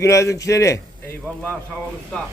Günaydın Çileri. Eyvallah sağ ol usta.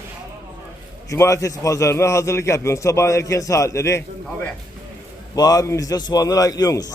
Cumartesi pazarına hazırlık yapıyorsun. Sabahın erken saatleri Tabii. bu abimizle soğanları ayıklıyorsunuz.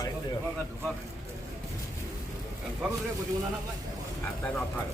Ben atarım.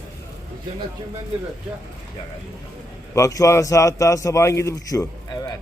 İnternet kim ben de rapçi? Bak şu an saat daha sabahın yedi buçuğu. Evet.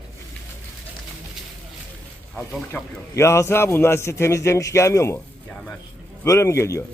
Hazırlık yapıyorum. Ya Hasan abi bunlar size temizlemiş gelmiyor mu? Gelmez. Böyle mi geliyor?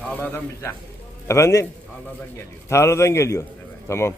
Tarladan bize. Efendim? Tarladan geliyor. Tarladan geliyor. Tamam.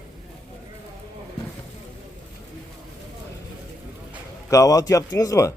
Kahvaltı yaptınız mı?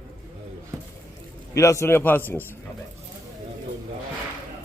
Biraz sonra yaparsınız.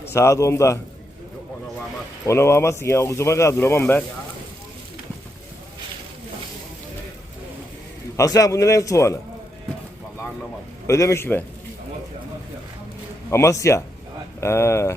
Saat 10'da. Yok ona varmaz. Ona varmazsın ya. O zaman kadar duramam ben. Hasan bu neden soğanı? Vallahi anlamadım. Ödemiş mi? Amasya. He.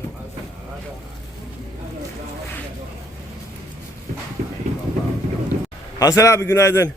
Hasan abi günaydın.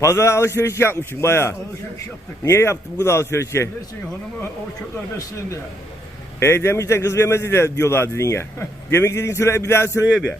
Pazara alışveriş yapmışsın bayağı. Alışveriş yaptık. Niye yaptın bu da alışverişi? Neyse hanımı o çocuklar besleyin diye. E demiş de kız vermez de diyorlar dedin ya. Demek dediğin süre bir daha söylüyor bir.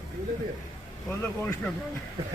Fazla konuşmuyorum.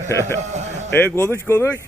E konuş konuş.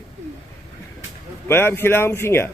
Bayağı bir şeyler almışsın ya.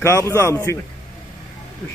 Kabuz almışsın.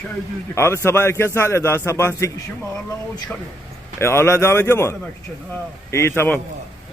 Şey düzdük. Abi sabah erken saatte daha sabah 8. İşim ağırlığa o çıkarıyor. E Allah devam ediyor mu? Demek için. Ha. İyi tamam.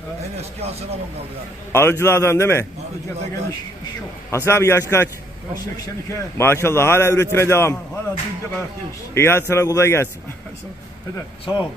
En eski Hasan abim kaldı ya. Arıcılardan değil mi? Cephe geniş iş yok. Hasan abi yaş kaç? Ben 82. Maşallah hala üretime devam. Hala dibde ayaktayız. İyi hadi sana kolay gelsin. Hadi sağ ol.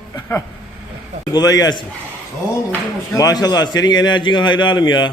Kolay gelsin. Sağ ol hocam hoş geldiniz. Maşallah senin enerjine hayranım ya.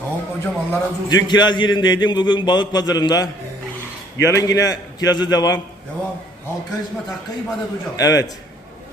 Sağ ol hocam Allah razı olsun. Dün kiraz yerindeydim bugün balık pazarında. Yarın yine kirazı devam. Devam. Halka hizmet hakka ibadet hocam. Evet.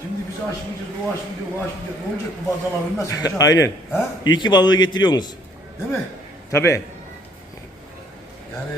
Şimdi biz aşmayacağız, o aşmayacak, o aşmayacak. Ne olacak bu pazarlar ölmesin hocam? Aynen. He? İyi ki balığı getiriyorsunuz. Değil mi? Tabii. Yani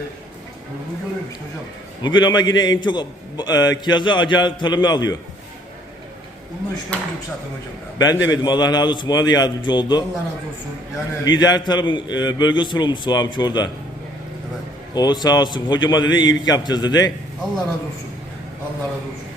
durumu görüyormuş hocam. Bugün ama yine en çok e, kirazı acar tarımı alıyor. Bununla üç gömdük zaten hocam ya. Ben demedim Allah razı olsun bana da yardımcı oldu. Allah razı olsun. Yani Lider tarım e, bölge sorumlusu varmış orada. evet. O sağ olsun hocama dedi iyilik yapacağız dedi. Allah razı olsun. Allah razı olsun.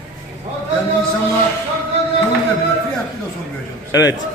Yani insanlar yol bilir, fiyat bile sormuyor hocam. Evet.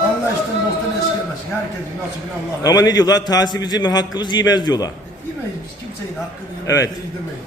Allah işten boktan esirgemesin. Herkesin nasibini Allah verir. Ama ne diyorlar? Tahsil bizim hakkımız yemez diyorlar. Yemeyiz biz kimsenin hakkını Evet. yemeyiz, yedirmeyiz.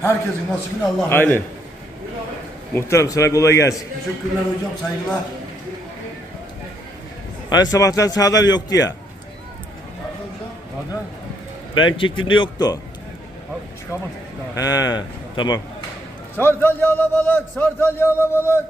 Herkesin nasibini Allah verir. Aynen. Muhtarım sana kolay gelsin. Teşekkürler hocam, saygılar. Hani sabahtan sağdan yoktu ya. Hadi. Ben çektiğimde yoktu. Çıkamadık daha. He, tamam. Sartal yağla balık, sartal yağla balık.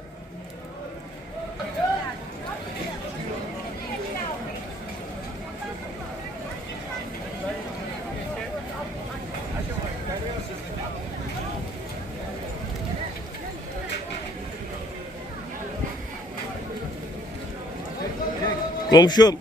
Komşum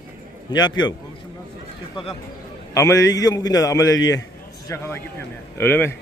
ne yapıyorsun? Komşum nasıl? Çık bakalım. Ameleliye gidiyor mu bugün de ameleliye? Sıcak hava gitmiyorum ya. Öyle mi?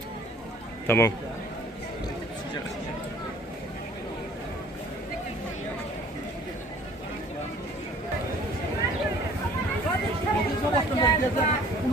Tamam.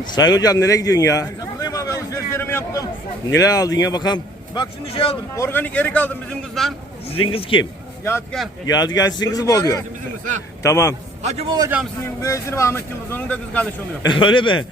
Sayın hocam nereye gidiyorsun ya? Buradayım abi alışverişlerimi yaptım. Neler aldın ya bakalım? Bak şimdi şey aldım. Organik erik aldım bizim kızdan. Sizin kız kim? Yadigar. Yadigar sizin kızı mı oluyor? Bizim kız ha. Tamam. Hacı Baba Camisi'nin müezzini var Ahmet Yıldız. Onun da kız kardeşi oluyor. Öyle mi?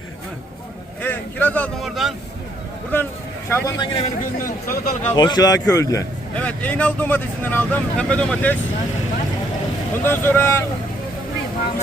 E, kiraz aldım oradan. Buradan Şaban'dan yine benim gözümden salatalık aldım. Hoşçalar köylüne. Evet, Eynal domatesinden aldım. Pembe domates. Ondan sonra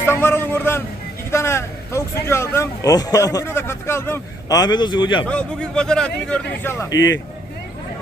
İslam Varol'un oradan iki tane tavuk sucuğu aldım. Oh. Yarım kilo da katık aldım. Afiyet olsun hocam. Sağ ol, bugün pazar saatini gördüm inşallah. İyi.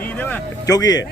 İyi değil mi? Çok iyi.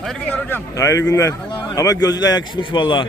Hayırlı günler hocam. Hayırlı günler. Ama gözüne yakışmış hocam.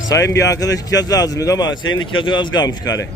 Sayın bir arkadaş kiraz lazım dedi ama senin de kirazın az kalmış kare.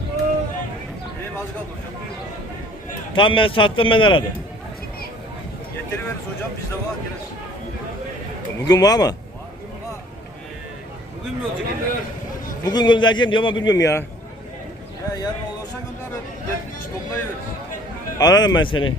Benim az kaldı hocam. Tam ben sattım ben aradım. Getiriveririz hocam bizde var kiraz. Bugün var mı? Bugün mü olacak? Bugün göndereceğim diyor ama bilmiyorum ya. Ya yarın olursa gönder. Gel toplayıveririz. Ararım ben seni.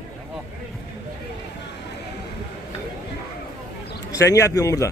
Sen ne yapıyorsun burada?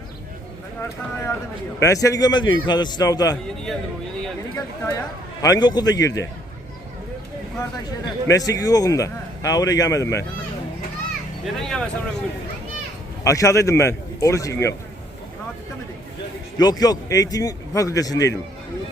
Ben Ertan'a yardım ediyorum. Ben seni görmedim yukarıda sınavda. Yeni geldim o yeni geldim. Yeni geldik daha ya. Hangi okulda girdi? Yukarıda şeyde. Mesleki okulunda. Ha oraya gelmedim ben. Neden gelmezsen bugün? Aşağıdaydım ben. Orada çekim yap. Dramatikte miydik? Yok yok eğitim fakültesindeydim.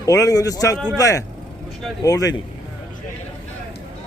Oranın önünde stand kurdular ya. Oradaydım.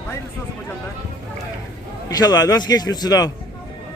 Hayırlısı olsun hocam ben. İnşallah nasıl geçmiş sınav?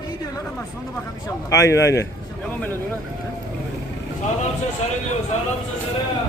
İyi diyorlar ama sonuna bakalım inşallah. Aynen aynen. Devam edelim. Sağlamsa sarı diyor, sağlamsa sarı.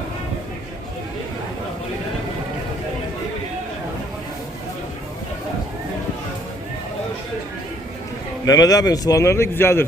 Mehmet abinin soğanları da güzeldir.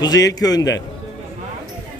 Kuzeyir köyünden.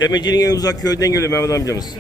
Demeci'nin en uzak köyünden geliyor Mehmet amcamız.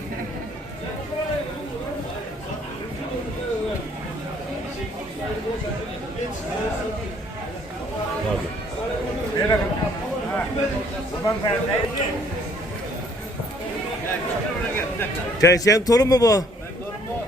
Sen, senin torun mu bu?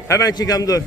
Hemen çekem dur.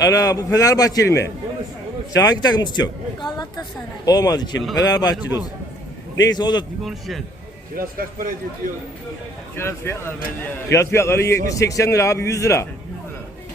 Ana bu Fenerbahçeli mi? Sen hangi takım tutuyorsun? Galatasaray. Olmadı şimdi. Fenerbahçeli olsun. Neyse o da Biraz kaç para ediyor? Kiraz fiyatlar belli ya. fiyat fiyatları 70-80 lira abi 100 lira.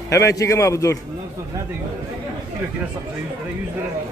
Hemen çekem abi dur. Bundan sonra nerede 100 lira? Kilo kiraz satsa 100 lira, 100 lira.